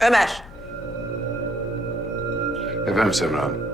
Ömer, Efendim Semra Hanım.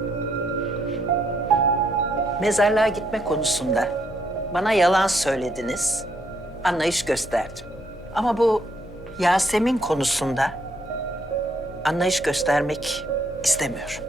mezarlığa gitme konusunda bana yalan söylediniz. Anlayış gösterdim. Ama bu Yasemin konusunda anlayış göstermek istemiyorum.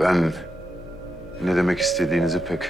Ben ne demek istediğinizi pek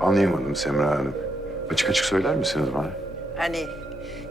anlayamadım Semra Hanım. Açık açık söyler misiniz bana? Hani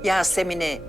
Yasemin'i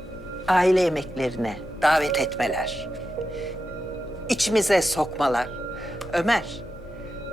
aile yemeklerine davet etmeler, içimize sokmalar. Ömer,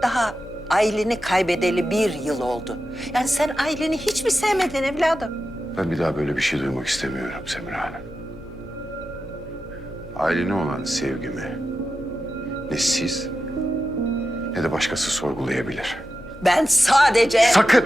daha aileni kaybedeli bir yıl oldu. Yani sen aileni hiç mi sevmedin evladım? Ben bir daha böyle bir şey duymak istemiyorum Semra Hanım. Ailene olan sevgimi ne siz ne de başkası sorgulayabilir. Ben sadece... Sakın!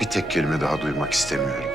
Bir tek kelime daha duymak istemiyorum.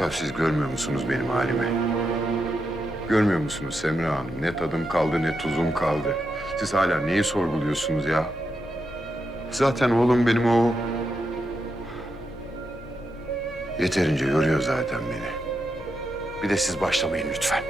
Ya siz görmüyor musunuz benim halimi? Görmüyor musunuz Semra Hanım? Ne tadım kaldı ne tuzum kaldı. Siz hala neyi sorguluyorsunuz ya? Zaten oğlum benim o... Yeterince yoruyor zaten beni. Bir de siz başlamayın lütfen.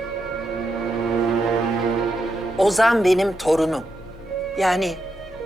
Ozan benim torunum. Yani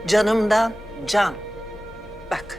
canımdan can. Bak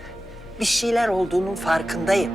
bir şeyler olduğunun farkındayım.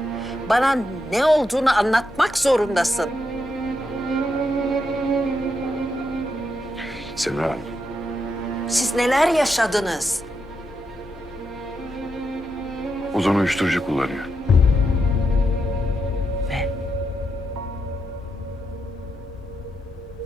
Bana ne olduğunu anlatmak zorundasın. Semra Hanım, Siz neler yaşadınız? Ozan uyuşturucu kullanıyor. Ne?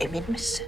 Emin misin?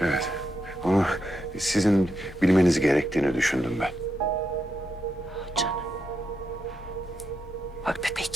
Evet. Bunu sizin bilmeniz gerektiğini düşündüm ben.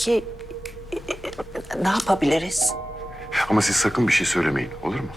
Peki e, ne yapabiliriz? Ama siz sakın bir şey söylemeyin, olur mu?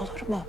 Olur mu?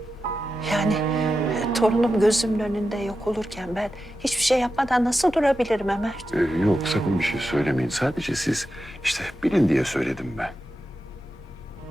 Yani e, torunum gözümün önünde yok olurken ben hiçbir şey yapmadan nasıl durabilirim Ömer? Ee, yok, sakın bir şey söylemeyin. Sadece siz işte bilin diye söyledim ben.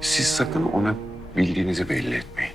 Siz sakın ona bildiğinizi belli etmeyin.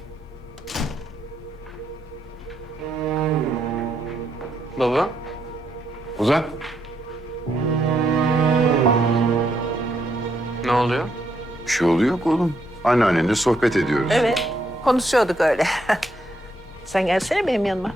Baba, Ozan, ne oluyor? bir şey oluyor yok oğlum. Anneannenle sohbet ediyoruz. Evet, konuşuyorduk öyle. Sen gelsene benim yanıma.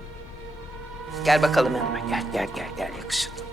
Gel bakalım yanıma. Gel, gel, gel, gel yakışıklı.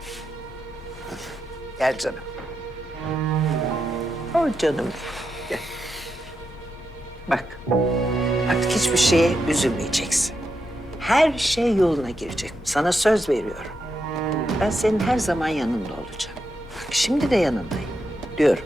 Gel canım. O canım. Gel. Bak, artık hiçbir şeye üzülmeyeceksin. Her şey yoluna girecek. Sana söz veriyorum. Ben senin her zaman yanında olacağım. Bak şimdi de yanındayım. Diyorum.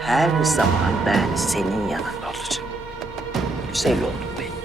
Her zaman ben senin yanında olacağım. Güzel oldun benim.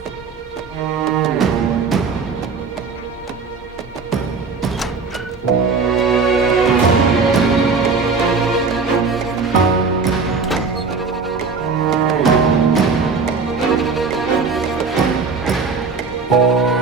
Bir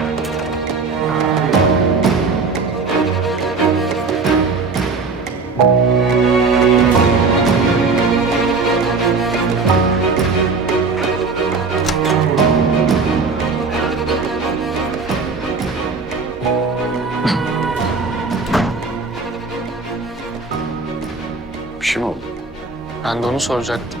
Ben de onu soracaktım.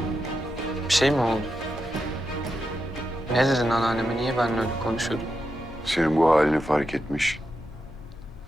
Bir şey mi oldu? Ne dedin anneanneme? Niye benimle öyle konuşuyordun? Senin bu halini fark etmiş.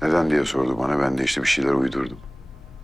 Neden diye sordu bana. Ben de işte bir şeyler uydurdum.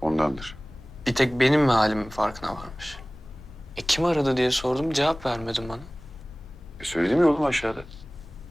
Ondandır. Bir tek benim mi halimin farkına varmış? E kim aradı diye sordum, cevap vermedin bana. E söyledim ya oğlum aşağıda.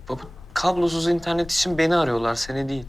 Baba, kablosuz internet için beni arıyorlar, seni değil.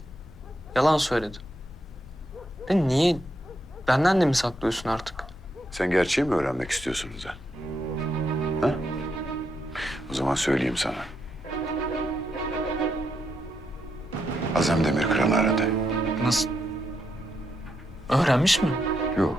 Yalan söyledim. De niye? Benden de mi saklıyorsun artık? Sen gerçeği mi öğrenmek istiyorsun Rıza? Ha? O zaman söyleyeyim sana. Azem Demirkıran'ı aradı. Nasıl? Öğrenmiş mi? Yok,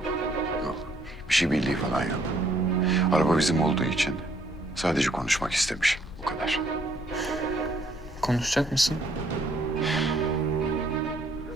yok. Bir şey bildiği falan yok. Araba bizim olduğu için sadece konuşmak istemiş. Bu kadar. Konuşacak mısın?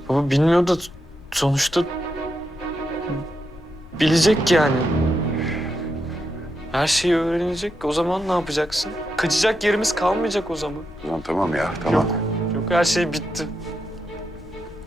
Baba bilmiyor da sonuçta bilecek yani. Her şeyi öğrenecek. O zaman ne yapacaksın? Kaçacak yerimiz kalmayacak o zaman. O zaman tamam ya, tamam. Yok her şey bitti.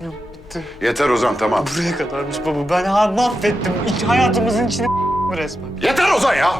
Yok bitti. Yeter Ozan tamam. Buraya kadarmış baba. Ben ha mahvettim. İç hayatımızın içine resmen. Yeter Ozan ya!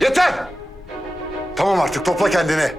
Yeter! Tamam artık topla kendini.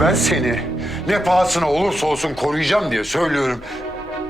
Ben seni ne pahasına olursa olsun koruyacağım diye söylüyorum.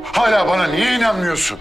Hala bana niye inanmıyorsun?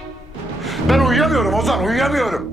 Ben uyuyamıyorum Ozan, uyuyamıyorum.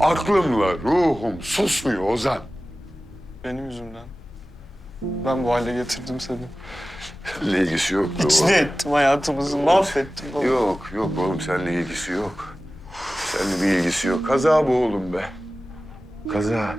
Aklımla ruhum susmuyor Ozan. Benim yüzümden. Ben bu hale getirdim seni. Seninle ilgisi yok. İçine oğlum. ettim hayatımızı. Mahvettim baba. Yok, yok oğlum seninle ilgisi yok. Seninle bir ilgisi yok. Kaza bu oğlum be. Kaza.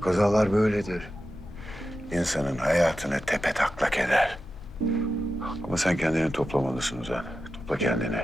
Kazalar böyledir. İnsanın hayatını tepe taklak eder. Ama sen kendini toplamalısın Ozan. Topla kendini.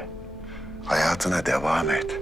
Hayatına devam et.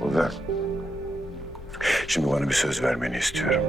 Ozan. Şimdi bana bir söz vermeni istiyorum.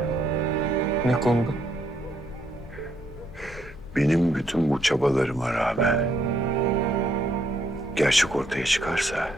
Ne konuda? Benim bütün bu çabalarıma rağmen gerçek ortaya çıkarsa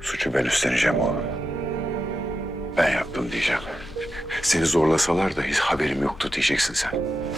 suçu ben üstleneceğim oğlum. Ben yaptım diyeceğim. Seni zorlasalar da hiç haberim yoktu diyeceksin sen.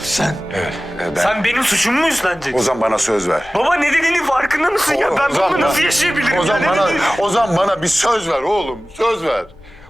Sen. Evet, e, ben. Sen benim suçumu mu üstleneceksin? Ozan bana söz ver. Baba ne dediğinin farkında mısın ya? Ben Ozan, bunu nasıl yaşayabilirim Ozan ya? Ne bana, dediğini- Ozan bana bir söz ver oğlum. Söz ver.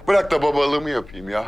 Bırak da babalığımı yapayım ya.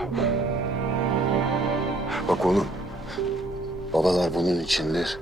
Bak oğlum. Babalar bunun içindir.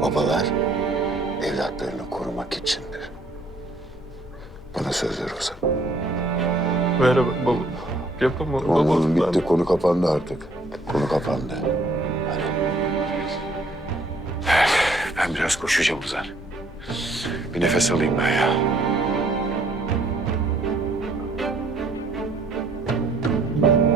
Babalar evlatlarını korumak içindir. Bana söz ver Ozan. Merhaba baba. Yapamam Tamam bitti. Konu kapandı artık. Konu kapandı. Hadi. Ben biraz koşacağım Ozan. Bir nefes alayım ben ya.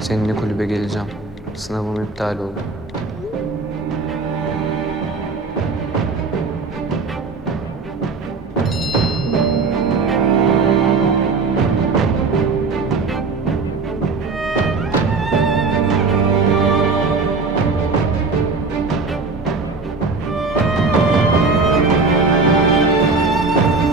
Seninle kulübe geleceğim. Sınavım iptal oldu.